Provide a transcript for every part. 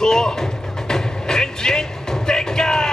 エンジン展開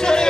ころが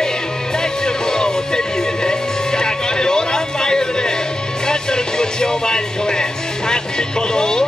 い。い。大地の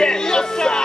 へ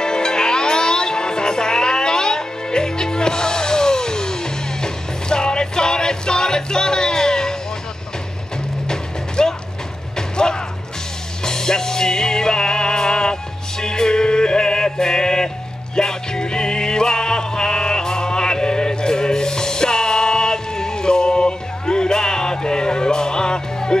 は薄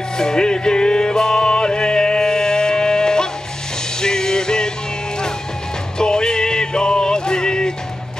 曇れ十年と色に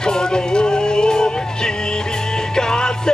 この響かせ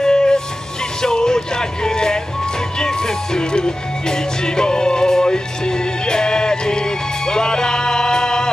気象百年突き進む一期一会に笑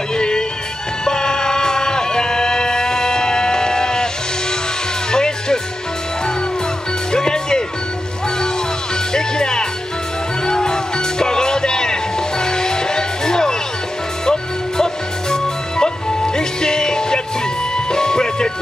い前激しく。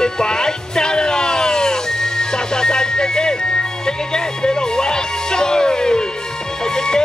プレゼンテバイタルさあさあさあけけけけけメロワッショーけけけ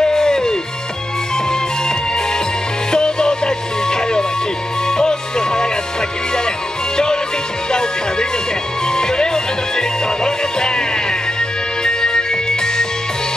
想像大地に太陽がき本誌の花が咲き乱れ強力絆を軽い寄せ夢を形に轟かせ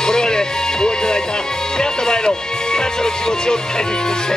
これまでご覧いただいた皆様への感謝の気持ちを大切にして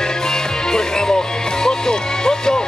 これからももっともっと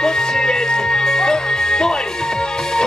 心地へととわりと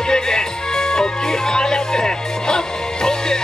きめけ解き放ってはっ飛んで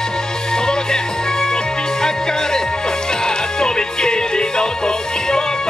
轟け飛び上がれまたとびきりの時を轟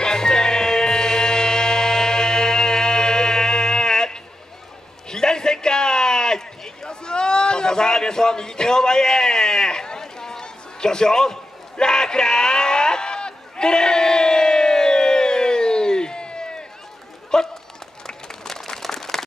かせ左旋回さあさあ皆様右手を前へいきますよラクラ